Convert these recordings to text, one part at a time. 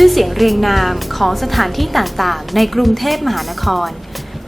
ชื่อเสียงเรียงนามของสถานที่ต่างๆ ในกรุงเทพมหานคร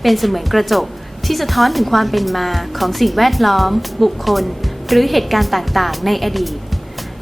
เป็นเสมือนกระจกที่สะท้อนถึงความเป็นมาของสิ่งแวดล้อม บุคคล หรือเหตุการณ์ต่างๆ ในอดีต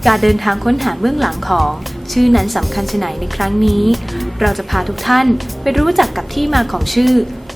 การเดินทางค้นหาเบื้องหลังของชื่อนั้นสำคัญชะไหนในครั้งนี้ เราจะพาทุกท่านไปรู้จักกับที่มาของชื่อ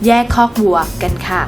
แยกคอกวัวกันค่ะ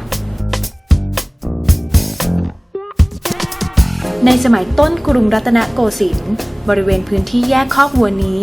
ในสมัยต้นกรุงรัตนโกสินทร์บริเวณพื้นที่แยกคอกวัวนี้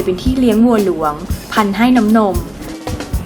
ยเป็นที่เลี้ยงวัวหลวง พันให้น้ำนม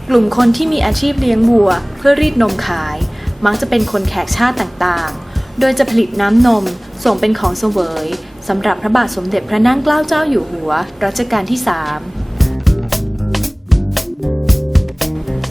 กลุ่มคนที่มีอาชีพเลี้ยงวัว เพื่อรีดนมขาย มักจะเป็นคนแขกชาติต่างๆ โดยจะผลิตน้ำนมส่งเป็นของเสวยสำหรับพระบาทสมเด็จพระนั่งเกล้าเจ้าอยู่หัวรัชกาลที่3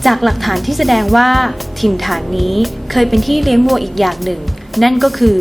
จากหลักฐานที่แสดงว่าถิ่นฐานนี้เคยเป็นที่เลี้ยงวัวอีกอย่างหนึ่ง นั่นก็คือ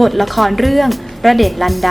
บทละครเรื่องระเด็ดลันได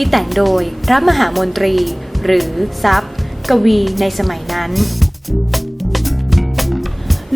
ที่แต่งโดยพระมหามนตรี หรือซับกวีในสมัยนั้น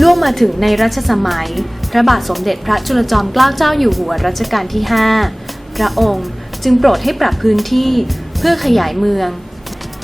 ล่วงมาถึงในรัชสมัย พระบาทสมเด็จพระจุลจอมเกล้าเจ้าอยู่หัวรัชกาลที่ 5 พระองค์จึงโปรดให้ปรับพื้นที่เพื่อขยายเมือง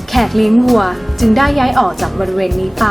แขกเลี้ยงวัวจึงได้ย้ายออกจากบริเวณนี้ไป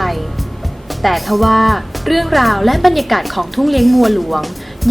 แต่ทว่าเรื่องราวและบรรยากาศของทุ่งเลี้ยงวัวหลวง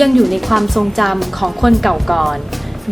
ยังอยู่ในความทรงจำของคนเก่าก่อน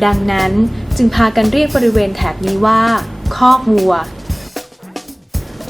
ดังนั้นจึงพากันเรียกบริเวณแถบนี้ว่า คอกวัว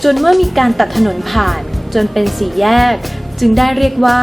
จนเมื่อมีการตัดถนนผ่านจนเป็นสี่แยก จึงได้เรียกว่า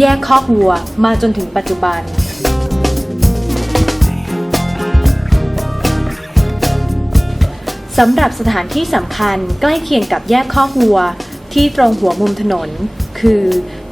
แยกคอกวัวมาจนถึงปัจจุบันสำหรับสถานที่สำคัญใกล้เคียงกับแยกคอกวัว ที่ตรงหัวมุมถนน คือ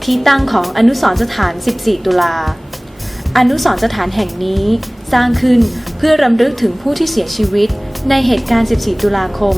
ที่ตั้งของอนุสรสถาน 14 ตุลา อนุสรสถานแห่งนี้ สร้างขึ้นเพื่อรำลึกถึงผู้ที่เสียชีวิต ในเหตุการณ์ 14 ตุลาคม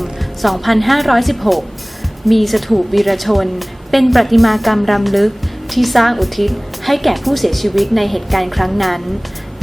2516 มีสถูปวีรชน เป็นประติมากรรมรำลึกที่สร้างอุทิศให้แก่ผู้เสียชีวิตในเหตุการณ์ครั้งนั้น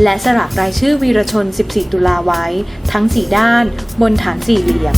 และสลักรายชื่อวีรชน 14 ตุลาไว้ ทั้ง 4 ด้าน บนฐานสี่เหลี่ยม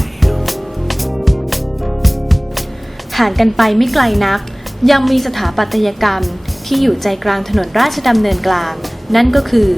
ห่างกันไปไม่ไกลนัก ยังมีสถาปัตยกรรมที่อยู่ใจกลางถนนราชดำเนินกลาง นั่นก็คือ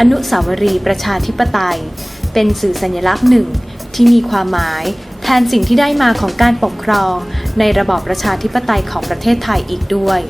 อนุสาวรีย์ประชาธิปไตย เป็นสื่อสัญลักษณ์หนึ่งที่มีความหมายแทนสิ่งที่ได้มาของการปกครองในระบอบประชาธิปไตยของประเทศไทยอีกด้วย